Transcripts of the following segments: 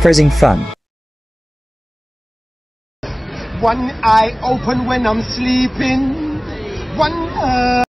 Praising fun. One eye open when I'm sleeping. One eye.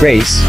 Grace.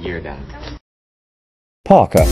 You're done. Parker.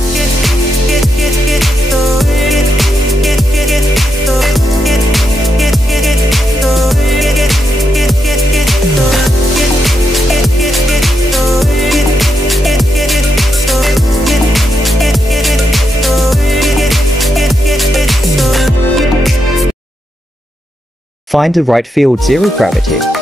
Find the right field zero gravity.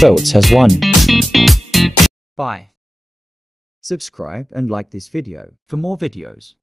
Fields has won. Bye. Subscribe and like this video for more videos.